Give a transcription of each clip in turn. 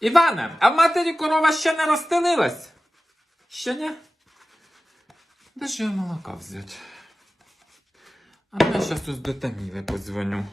Іване, а в матері корова ще не розстелилась? Ще не? Де ж я молока взяти? А ну, я щас ось до Таміли подзвоню.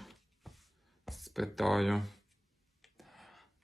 Спитаю.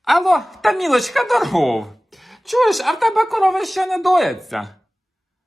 Алло, Тамілочка, дорогов. Чуєш, а в тебе корова ще не доїться?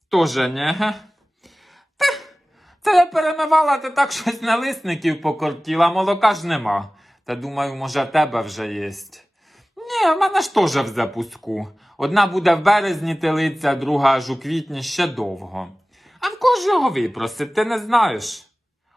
Тоже не, га? Та, це я перемивала, ти так щось налисників покортіла, молока ж нема. Та думаю, може, тебе вже єсть. Ні, в мене ж теж в запуску. Одна буде в березні телиця, друга аж у квітні ще довго. А в ж випросить, ти не знаєш?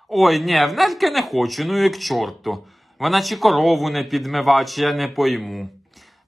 Ой, ні, в нельки не хочу, ну і к чорту. Вона чи корову не підмива, чи я не пойму.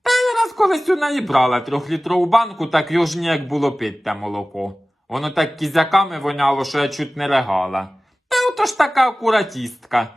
Та я раз колись у неї брала трьохлітрову банку, так його ж ніяк було пить те молоко. Воно так кізяками воняло, що я чуть не регала. Та ото ж така акуратістка.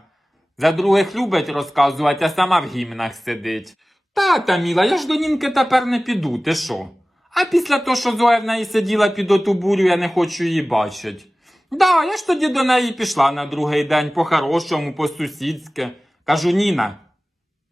За других любить розказувати, а сама в гімнах сидить. Тата міла, я ж до нінки тепер не піду, ти що? А після того, що Зоя в неї сиділа під оту бурю, я не хочу її бачить. Да, я ж тоді до неї пішла на другий день по-хорошому, по-сусідськи. Кажу, Ніна,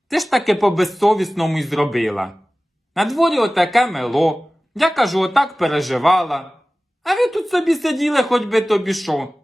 ти ж таки по-безсовісному й зробила. На дворі отаке мело. Я кажу, отак переживала. А ви тут собі сиділи, хоч би тобі що.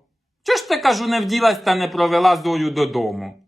Чого ж ти, кажу, не вділась та не провела Зою додому?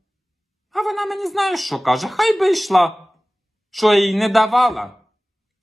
А вона мені знаєш, що каже, хай би йшла. Що їй не давала?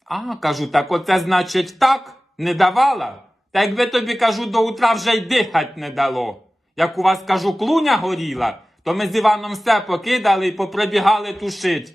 А, кажу, так оце значить так, не давала. Та якби тобі кажу, до утра вже й дихать не дало. Як у вас кажу, клуня горіла, то ми з Іваном все покидали і поприбігали тушить.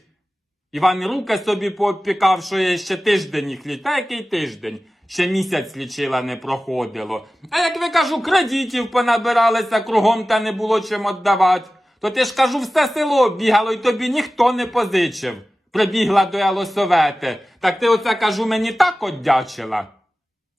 Іван руки собі поопікав, що я ще тиждень їх літ. Та який тиждень? Ще місяць лічила не проходило. А як ви кажу, кредитів понабиралися кругом та не було чим віддавати, то ти ж кажу, все село бігало і тобі ніхто не позичив. Прибігла до Елосовети. Так ти оце кажу, мені так одячила.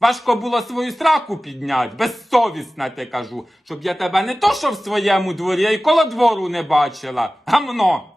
Важко було свою сраку піднять, безсовісна ти кажу, щоб я тебе не то, що в своєму дворі, а й коло двору не бачила. Гамно.